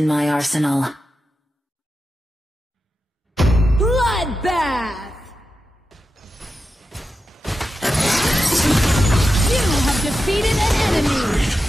in my arsenal. Bloodbath! You have defeated an enemy!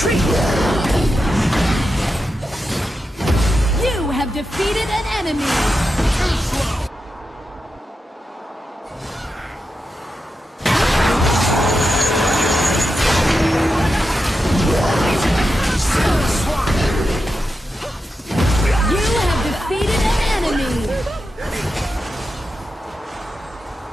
Retreat! You have defeated an enemy!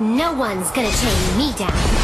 No one's gonna chain me down.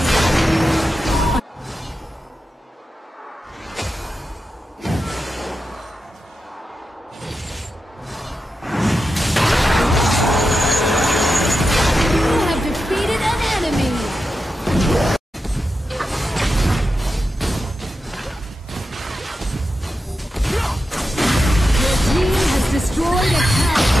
Destroyed a tower!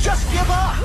Just give up!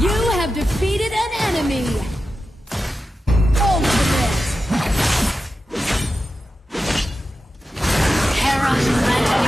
You have defeated an enemy! Ultimate!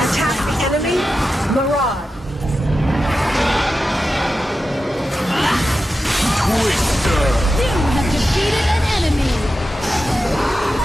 Attack the enemy! Mirage! You have defeated an enemy!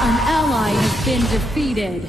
An ally has been defeated.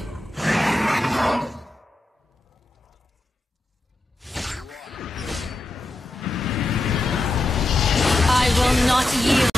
Will not yield.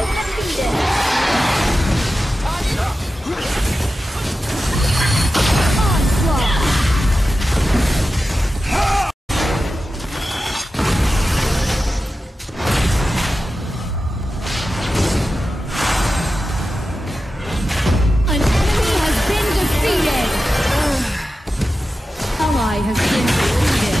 Ally has been defeated.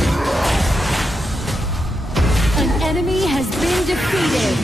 An enemy has been defeated.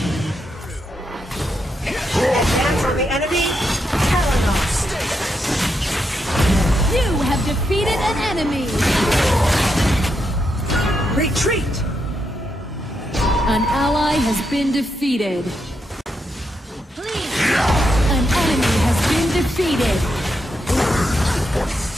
On the enemy! You have defeated an enemy. Retreat! An ally has been defeated. An enemy has been defeated.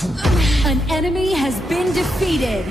An enemy has been defeated.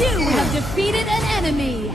You have defeated an enemy.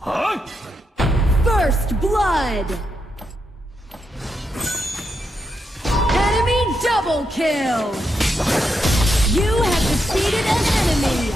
Huh? First blood. Enemy double kill. You have defeated an enemy.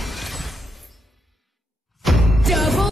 Double.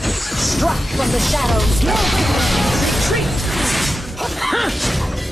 Struck from the shadows. No Retreat!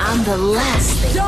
I'm the last thing.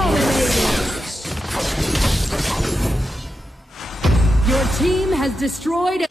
Your team has destroyed.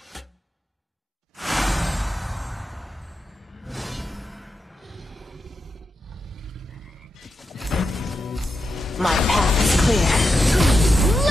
My path is clear.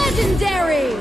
Legendary.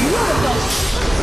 Beautiful.